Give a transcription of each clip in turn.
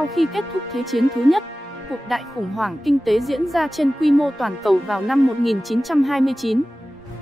Sau khi kết thúc Thế chiến thứ nhất, cuộc đại khủng hoảng kinh tế diễn ra trên quy mô toàn cầu vào năm 1929.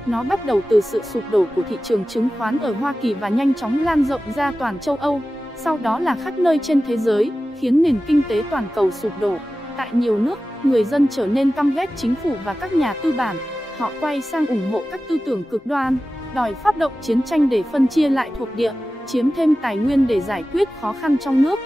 Nó bắt đầu từ sự sụp đổ của thị trường chứng khoán ở Hoa Kỳ và nhanh chóng lan rộng ra toàn châu Âu, sau đó là khắp nơi trên thế giới, khiến nền kinh tế toàn cầu sụp đổ. Tại nhiều nước, người dân trở nên căm ghét chính phủ và các nhà tư bản. Họ quay sang ủng hộ các tư tưởng cực đoan, đòi phát động chiến tranh để phân chia lại thuộc địa, chiếm thêm tài nguyên để giải quyết khó khăn trong nước.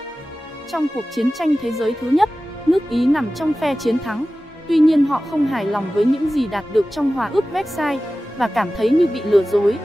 Trong cuộc chiến tranh thế giới thứ nhất, nước Ý nằm trong phe chiến thắng. Tuy nhiên họ không hài lòng với những gì đạt được trong hòa ước Versailles và cảm thấy như bị lừa dối.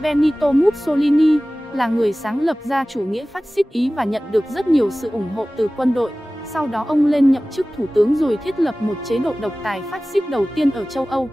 Benito Mussolini là người sáng lập ra chủ nghĩa phát xít Ý và nhận được rất nhiều sự ủng hộ từ quân đội. Sau đó ông lên nhậm chức thủ tướng rồi thiết lập một chế độ độc tài phát xít đầu tiên ở châu Âu.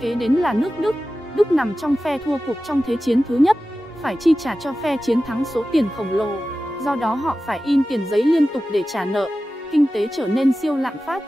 Kế đến là nước Đức. Đức nằm trong phe thua cuộc trong Thế chiến thứ nhất, phải chi trả cho phe chiến thắng số tiền khổng lồ. Do đó họ phải in tiền giấy liên tục để trả nợ. Kinh tế trở nên siêu lạm phát.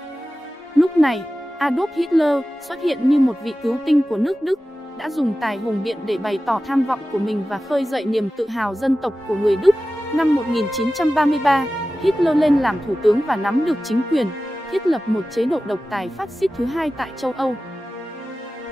Lúc này, Adolf Hitler xuất hiện như một vị cứu tinh của nước Đức, đã dùng tài hùng biện để bày tỏ tham vọng của mình và khơi dậy niềm tự hào dân tộc của người Đức. Năm 1933, Hitler lên làm thủ tướng và nắm được chính quyền, thiết lập một chế độ độc tài phát xít thứ hai tại châu Âu.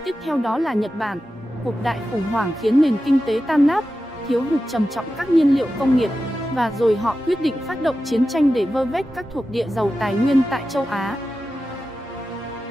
Tiếp theo đó là Nhật Bản. Cuộc đại khủng hoảng khiến nền kinh tế tan nát, thiếu hụt trầm trọng các nhiên liệu công nghiệp, và rồi họ quyết định phát động chiến tranh để vơ vét các thuộc địa giàu tài nguyên tại châu Á.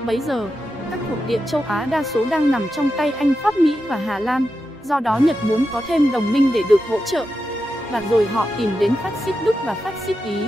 Bấy giờ, các thuộc địa châu Á đa số đang nằm trong tay Anh, Pháp, Mỹ và Hà Lan, do đó Nhật muốn có thêm đồng minh để được hỗ trợ. Và rồi họ tìm đến phát xít Đức và phát xít Ý.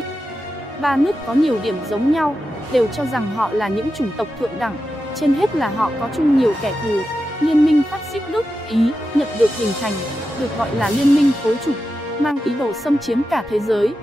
Ba nước có nhiều điểm giống nhau, đều cho rằng họ là những chủng tộc thượng đẳng, trên hết là họ có chung nhiều kẻ thù. Liên minh phát xít Đức, Ý, Nhật được hình thành, được gọi là liên minh phối trục, mang ý đồ xâm chiếm cả thế giới.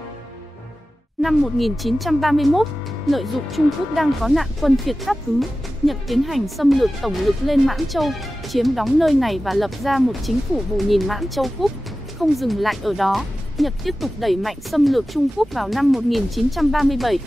Năm 1931, lợi dụng Trung Quốc đang có nạn quân phiệt khắp cứ, Nhật tiến hành xâm lược tổng lực lên Mãn Châu, chiếm đóng nơi này và lập ra một chính phủ bù nhìn Mãn Châu Quốc. Không dừng lại ở đó, Nhật tiếp tục đẩy mạnh xâm lược Trung Quốc vào năm 1937.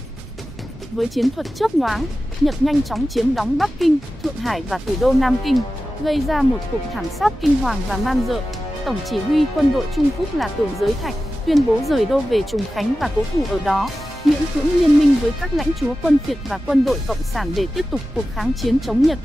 Với chiến thuật chớp nhoáng, Nhật nhanh chóng chiếm đóng Bắc Kinh, Thượng Hải và thủ đô Nam Kinh, gây ra một cuộc thảm sát kinh hoàng và man dợ. Tổng chỉ huy quân đội Trung Quốc là Tưởng Giới Thạch, tuyên bố rời đô về Trùng Khánh và cố thủ ở đó, miễn cưỡng liên minh với các lãnh chúa quân Việt và quân đội Cộng sản để tiếp tục cuộc kháng chiến chống Nhật.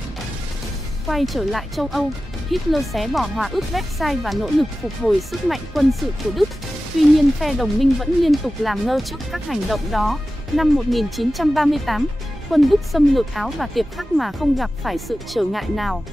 Quay trở lại châu Âu, Hitler xé bỏ hòa ước Versailles và nỗ lực phục hồi sức mạnh quân sự của Đức. Tuy nhiên phe đồng minh vẫn liên tục làm ngơ trước các hành động đó. Năm 1938, quân Đức xâm lược Áo và Tiệp Khắc mà không gặp phải sự trở ngại nào.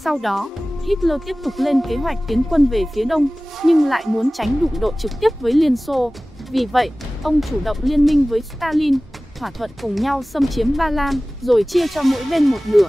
Sau đó, Hitler tiếp tục lên kế hoạch tiến quân về phía đông, nhưng lại muốn tránh đụng độ trực tiếp với Liên Xô. Vì vậy, ông chủ động liên minh với Stalin, thỏa thuận cùng nhau xâm chiếm Ba Lan, rồi chia cho mỗi bên một nửa.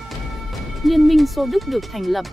Liên minh Xô Đức được thành lập.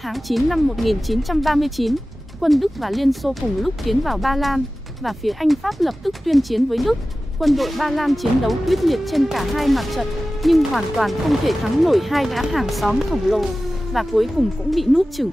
Tháng 9 năm 1939, quân Đức và Liên Xô cùng lúc tiến vào Ba Lan, và phía Anh Pháp lập tức tuyên chiến với Đức. Quân đội Ba Lan chiến đấu quyết liệt trên cả hai mặt trận, nhưng hoàn toàn không thể thắng nổi hai gã hàng xóm khổng lồ và cuối cùng cũng bị nuốt chửng.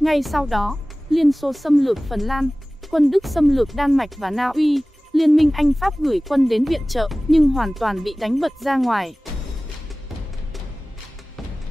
Ngay sau đó, Liên Xô xâm lược Phần Lan, quân Đức xâm lược Đan Mạch và Na Uy, Liên minh Anh-Pháp gửi quân đến viện trợ nhưng hoàn toàn bị đánh bật ra ngoài.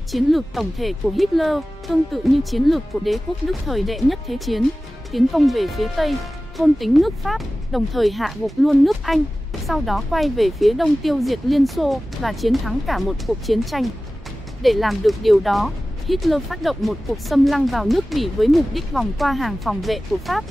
Chiến lược tổng thể của Hitler tương tự như chiến lược của đế quốc Đức thời đệ nhất thế chiến, tiến công về phía Tây, thôn tính nước Pháp, đồng thời hạ gục luôn nước Anh, sau đó quay về phía đông tiêu diệt Liên Xô và chiến thắng cả một cuộc chiến tranh. Để làm được điều đó, Hitler phát động một cuộc xâm lăng vào nước Bỉ với mục đích vòng qua hàng phòng vệ của Pháp.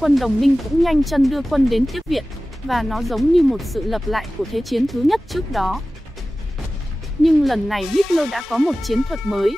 Quân đồng minh cũng nhanh chân đưa quân đến tiếp viện, và nó giống như một sự lập lại của Thế chiến thứ nhất trước đó. Nhưng lần này Hitler đã có một chiến thuật mới.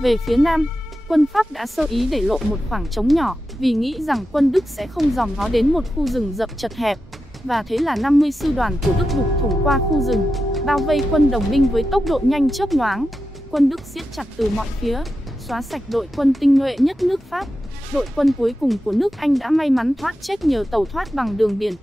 Về phía Nam, quân Pháp đã sơ ý để lộ một khoảng trống nhỏ, vì nghĩ rằng quân Đức sẽ không dòm ngó đến một khu rừng rậm chật hẹp. Và thế là 50 sư đoàn của Đức đục thủng qua khu rừng, bao vây quân đồng minh với tốc độ nhanh chớp nhoáng quân Đức siết chặt từ mọi phía, xóa sạch đội quân tinh nhuệ nhất nước Pháp. Đội quân cuối cùng của nước Anh đã may mắn thoát chết nhờ tàu thoát bằng đường biển.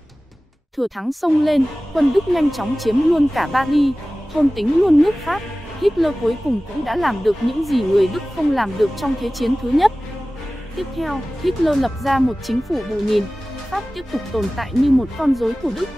Thừa thắng sông lên, quân Đức nhanh chóng chiếm luôn cả Paris, thôn tính luôn nước Pháp. Hitler cuối cùng cũng đã làm được những gì người Đức không làm được trong Thế chiến thứ nhất. Tiếp theo, Hitler lập ra một chính phủ bù nhìn. Pháp tiếp tục tồn tại như một con rối của Đức.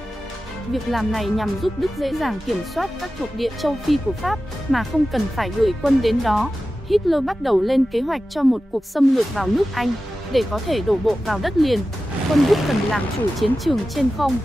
Việc làm này nhằm giúp Đức dễ dàng kiểm soát các thuộc địa châu Phi của Pháp, mà không cần phải gửi quân đến đó. Hitler bắt đầu lên kế hoạch cho một cuộc xâm lược vào nước Anh, để có thể đổ bộ vào đất liền. Quân Đức cần làm chủ chiến trường trên không.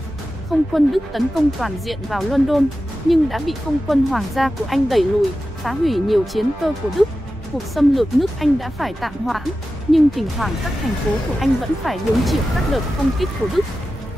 không quân Đức tấn công toàn diện vào London, nhưng đã bị không quân hoàng gia của Anh đẩy lùi, phá hủy nhiều chiến cơ của Đức. Cuộc xâm lược nước Anh đã phải tạm hoãn, nhưng thỉnh thoảng các thành phố của Anh vẫn phải hứng chịu các đợt không kích của Đức.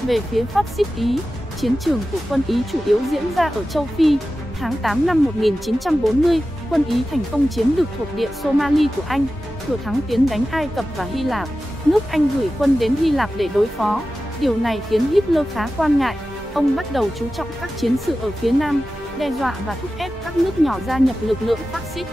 Về phía phát xít Ý, chiến trường của quân Ý chủ yếu diễn ra ở châu Phi. Tháng 8 năm 1940, quân Ý thành công chiếm được thuộc địa Somali của Anh, thừa thắng tiến đánh Ai Cập và Hy Lạp. Nước Anh gửi quân đến Hy Lạp để đối phó. Điều này khiến Hitler khá quan ngại. Ông bắt đầu chú trọng các chiến sự ở phía Nam, đe dọa và thúc ép các nước nhỏ gia nhập lực lượng phát xít.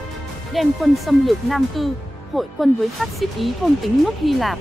Đem quân xâm lược Nam Tư, hội quân với phát xít Ý thôn tính nước Hy Lạp.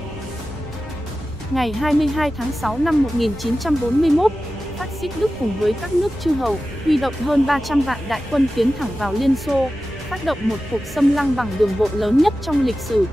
Ngày 22 tháng 6 năm 1941, phát xít Đức cùng với các nước chư hầu, huy động hơn 300 vạn đại quân tiến thẳng vào Liên Xô, phát động một cuộc xâm lăng bằng đường bộ lớn nhất trong lịch sử.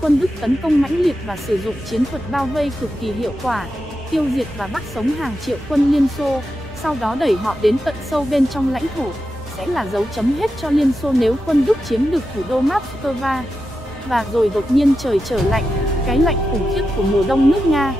Quân Đức tấn công mãnh liệt và sử dụng chiến thuật bao vây cực kỳ hiệu quả, tiêu diệt và bắt sống hàng triệu quân Liên Xô, sau đó đẩy họ đến tận sâu bên trong lãnh thổ, sẽ là dấu chấm hết cho Liên Xô nếu quân Đức chiếm được thủ đô Moscow. Và rồi đột nhiên trời trở lạnh, cái lạnh khủng khiếp của mùa đông nước Nga.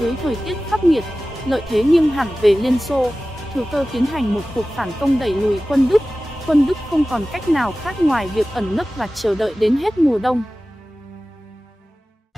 Dưới thời tiết khắc nghiệt, lợi thế nghiêng hẳn về Liên Xô, thừa cơ tiến hành một cuộc phản công đẩy lùi quân Đức. Quân Đức không còn cách nào khác ngoài việc ẩn nấp và chờ đợi đến hết mùa đông.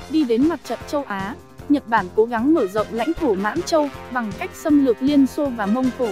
Đi đến mặt trận châu Á, Nhật Bản cố gắng mở rộng lãnh thổ Mãn Châu bằng cách xâm lược Liên Xô và Mông Cổ.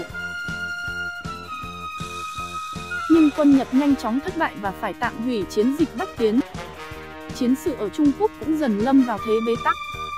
Nhưng quân Nhật nhanh chóng thất bại và phải tạm hủy chiến dịch Bắc Tiến. Chiến sự ở Trung Quốc cũng dần lâm vào thế bế tắc.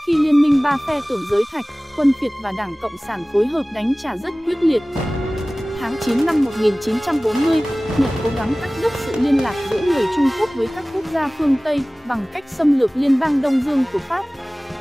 Khi liên minh ba phe tưởng giới thạch, quân Việt và Đảng Cộng sản phối hợp đánh trả rất quyết liệt. Tháng 9 năm 1940, Nhật cố gắng cắt đứt sự liên lạc giữa người Trung Quốc với các quốc gia phương Tây bằng cách xâm lược liên bang Đông Dương của Pháp.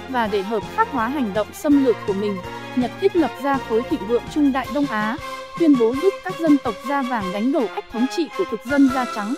Và để hợp pháp hóa hành động xâm lược của mình, Nhật thiết lập ra khối thịnh vượng Trung Đại Đông Á, tuyên bố giúp các dân tộc da vàng đánh đổ ách thống trị của thực dân da trắng.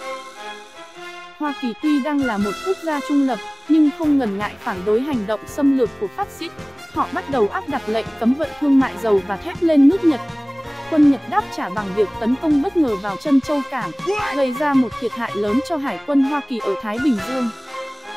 Hoa Kỳ tuy đang là một quốc gia trung lập, nhưng không ngần ngại phản đối hành động xâm lược của phát xít. Họ bắt đầu áp đặt lệnh cấm vận thương mại dầu và thép lên nước Nhật. Quân Nhật đáp trả bằng việc tấn công bất ngờ vào chân châu cảng, gây ra một thiệt hại lớn cho hải quân Hoa Kỳ ở Thái Bình Dương.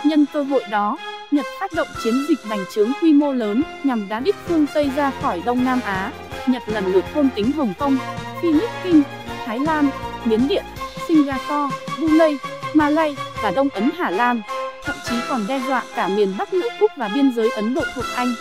Nhân cơ hội đó, Nhật phát động chiến dịch bành trướng quy mô lớn nhằm đá đít phương Tây ra khỏi Đông Nam Á. Nhật lần lượt thôn tính Hồng Kông, Philippines, Thái Lan, Miến Điện, Singapore, Brunei, Malay và Đông Ấn Hà Lan, thậm chí còn đe dọa cả miền Bắc nước Úc và biên giới Ấn Độ thuộc Anh.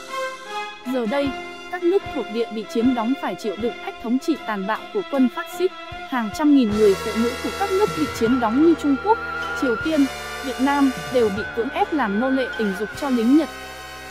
Giờ đây, các nước thuộc địa bị chiếm đóng phải chịu đựng ách thống trị tàn bạo của quân phát xít. Hàng trăm nghìn người phụ nữ của các nước bị chiếm đóng như Trung Quốc, Triều Tiên, Việt Nam đều bị cưỡng ép làm nô lệ tình dục cho lính Nhật.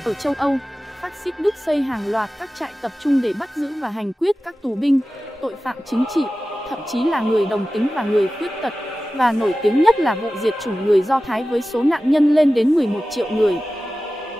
Ở châu Âu, phát xít Đức xây hàng loạt các trại tập trung để bắt giữ và hành quyết các tù binh, tội phạm chính trị, thậm chí là người đồng tính và người khuyết tật. Và nổi tiếng nhất là vụ diệt chủng người Do Thái với số nạn nhân lên đến 11 triệu người.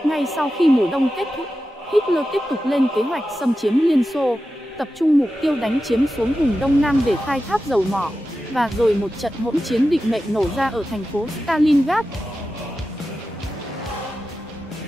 Ngay sau khi mùa đông kết thúc, Hitler tiếp tục lên kế hoạch xâm chiếm Liên Xô, tập trung mục tiêu đánh chiếm xuống vùng Đông Nam để khai thác dầu mỏ, và rồi một trận hỗn chiến định mệnh nổ ra ở thành phố Stalingrad.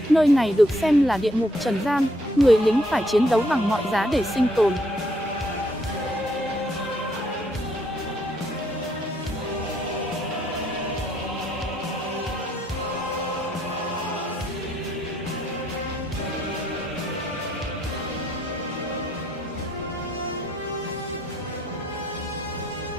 Nơi này được xem là địa ngục trần gian, người lính phải chiến đấu bằng mọi giá để sinh tồn.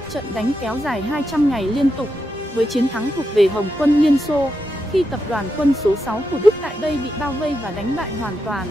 Trận đánh kéo dài 200 ngày liên tục, với chiến thắng thuộc về Hồng quân Liên Xô, khi tập đoàn quân số 6 của Đức tại đây bị bao vây và đánh bại hoàn toàn,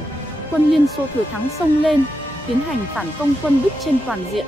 quân Liên Xô thừa thắng xông lên, tiến hành phản công quân Đức trên toàn diện.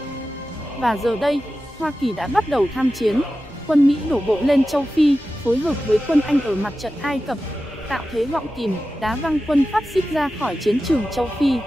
Và giờ đây, Hoa Kỳ đã bắt đầu tham chiến, quân Mỹ đổ bộ lên châu Phi, phối hợp với quân Anh ở mặt trận Ai Cập, tạo thế vọng kìm, đá văng quân phát xít ra khỏi chiến trường châu Phi.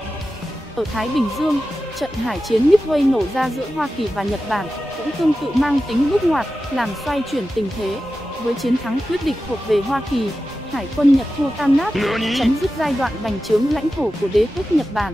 Ở Thái Bình Dương, trận hải chiến Midway nổ ra giữa Hoa Kỳ và Nhật Bản cũng tương tự mang tính bước ngoặt, làm xoay chuyển tình thế. Với chiến thắng quyết định thuộc về Hoa Kỳ, Hải quân Nhật thua tan nát, chấm dứt giai đoạn bành trướng lãnh thổ của đế quốc Nhật Bản.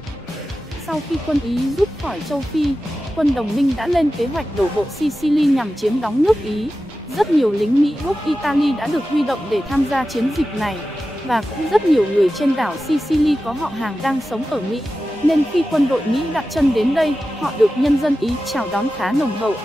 Sau khi quân Ý rút khỏi châu Phi, quân đồng minh đã lên kế hoạch đổ bộ Sicily nhằm chiếm đóng nước Ý. Rất nhiều lính Mỹ gốc Italy đã được huy động để tham gia chiến dịch này, và cũng rất nhiều người trên đảo Sicily có họ hàng đang sống ở Mỹ nên khi quân đội Mỹ đặt chân đến đây, họ được nhân dân Ý chào đón khá nồng hậu.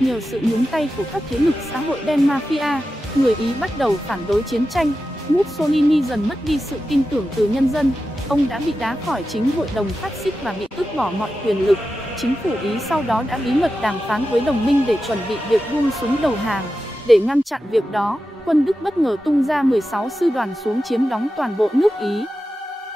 Nhờ sự nhúng tay của các thế lực xã hội đen mafia, người Ý bắt đầu phản đối chiến tranh, Mussolini dần mất đi sự tin tưởng từ nhân dân, ông đã bị đá khỏi chính hội đồng phát xít và bị tước bỏ mọi quyền lực. Chính phủ Ý sau đó đã bí mật đàm phán với đồng minh để chuẩn bị việc buông súng đầu hàng. Để ngăn chặn việc đó, quân Đức bất ngờ tung ra 16 sư đoàn xuống chiếm đóng toàn bộ nước Ý.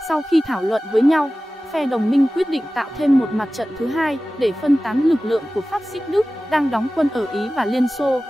Sau khi thảo luận với nhau, phe đồng minh quyết định tạo thêm một mặt trận thứ hai để phân tán lực lượng của phát xít Đức đang đóng quân ở Ý và Liên Xô.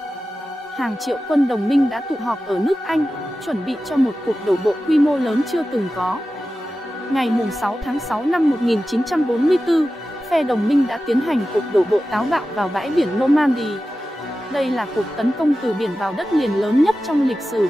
Hàng triệu quân đồng minh đã tụ họp ở nước Anh, chuẩn bị cho một cuộc đổ bộ quy mô lớn chưa từng có. Ngày 6 tháng 6 năm 1944, phe đồng minh đã tiến hành cuộc đổ bộ táo bạo vào bãi biển Normandy. Đây là cuộc tấn công từ biển vào đất liền lớn nhất trong lịch sử.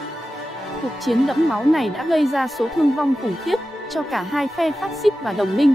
Cuộc chiến đẫm máu này đã gây ra số thương vong khủng khiếp cho cả hai phe phát xít và đồng minh.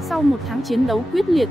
Sau một tháng chiến đấu quyết liệt,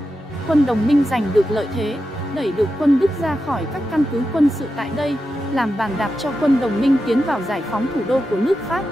quân đồng minh giành được lợi thế, đẩy được quân Đức ra khỏi các căn cứ quân sự tại đây, làm bàn đạp cho quân đồng minh tiến vào giải phóng thủ đô của nước Pháp.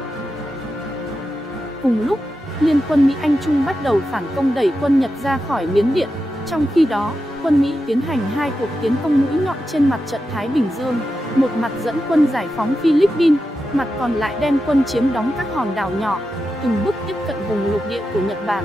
Cùng lúc, liên quân Mỹ Anh Trung bắt đầu phản công đẩy quân Nhật ra khỏi Miến Điện. Trong khi đó, quân Mỹ tiến hành hai cuộc tiến công mũi nhọn trên mặt trận Thái Bình Dương, một mặt dẫn quân giải phóng Philippines, mặt còn lại đem quân chiếm đóng các hòn đảo nhỏ, từng bước tiếp cận vùng lục địa của Nhật Bản.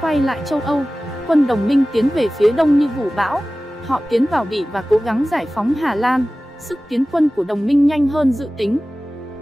Quay lại châu Âu, quân đồng minh tiến về phía đông như vũ bão. Họ tiến vào Bỉ và cố gắng giải phóng Hà Lan. Sức tiến quân của đồng minh nhanh hơn dự tính.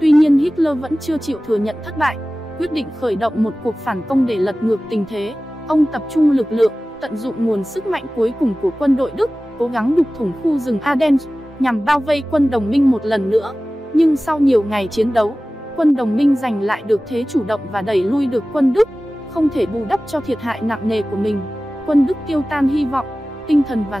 Tuy nhiên Hitler vẫn chưa chịu thừa nhận thất bại, quyết định khởi động một cuộc phản công để lật ngược tình thế. Ông tập trung lực lượng, tận dụng nguồn sức mạnh cuối cùng của quân đội Đức, cố gắng đục thủng khu rừng Ardennes nhằm bao vây quân đồng minh một lần nữa. Nhưng sau nhiều ngày chiến đấu, quân đồng minh giành lại được thế chủ động và đẩy lui được quân Đức, không thể bù đắp cho thiệt hại nặng nề của mình quân Đức tiêu tan hy vọng, tinh thần và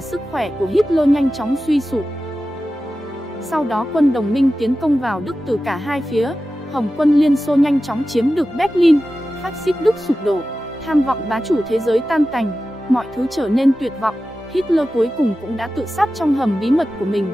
sức khỏe của Hitler nhanh chóng suy sụp. Sau đó quân đồng minh tiến công vào Đức từ cả hai phía, Hồng quân Liên Xô nhanh chóng chiếm được Berlin, phát xít Đức sụp đổ, tham vọng bá chủ thế giới tan tành, mọi thứ trở nên tuyệt vọng, Hitler cuối cùng cũng đã tự sát trong hầm bí mật của mình.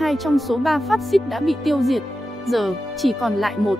Hai trong số ba phát xít đã bị tiêu diệt, giờ chỉ còn lại một.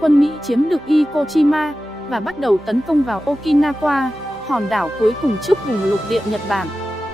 Quân Mỹ chiếm được Ikochima và bắt đầu tấn công vào Okinawa hòn đảo cuối cùng trước vùng lục địa Nhật Bản.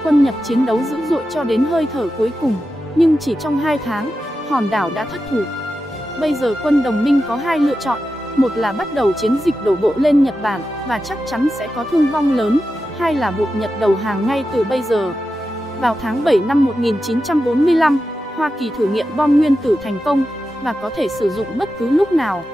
Quân Nhật chiến đấu dữ dội cho đến hơi thở cuối cùng, nhưng chỉ trong 2 tháng, hòn đảo đã thất thủ. Bây giờ quân đồng minh có hai lựa chọn, một là bắt đầu chiến dịch đổ bộ lên Nhật Bản và chắc chắn sẽ có thương vong lớn, hai là buộc Nhật đầu hàng ngay từ bây giờ. Vào tháng 7 năm 1945, Hoa Kỳ thử nghiệm bom nguyên tử thành công và có thể sử dụng bất cứ lúc nào.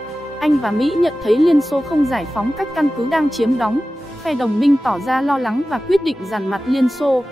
Anh và Mỹ nhận thấy Liên Xô không giải phóng các căn cứ đang chiếm đóng, phe đồng minh tỏ ra lo lắng và quyết định dàn mặt Liên Xô.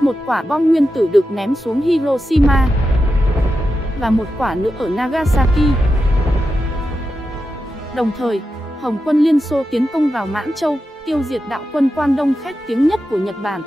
Một quả bom nguyên tử được ném xuống Hiroshima và một quả nữa ở Nagasaki. Đồng thời, Hồng quân Liên Xô tiến công vào Mãn Châu, tiêu diệt đạo quân Quan Đông khét tiếng nhất của Nhật Bản.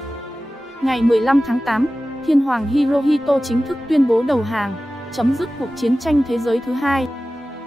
Ngày 15 tháng 8, Thiên Hoàng Hirohito chính thức tuyên bố đầu hàng, chấm dứt cuộc chiến tranh thế giới thứ hai.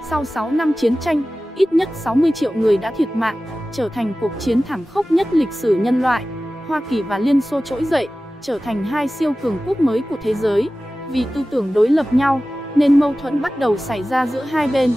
Sau 6 năm chiến tranh, ít nhất 60 triệu người đã thiệt mạng, trở thành cuộc chiến thảm khốc nhất lịch sử nhân loại. Hoa Kỳ và Liên Xô trỗi dậy, trở thành hai siêu cường quốc mới của thế giới. Vì tư tưởng đối lập nhau, nên mâu thuẫn bắt đầu xảy ra giữa hai bên.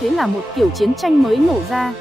Thế là một kiểu chiến tranh mới nổ ra.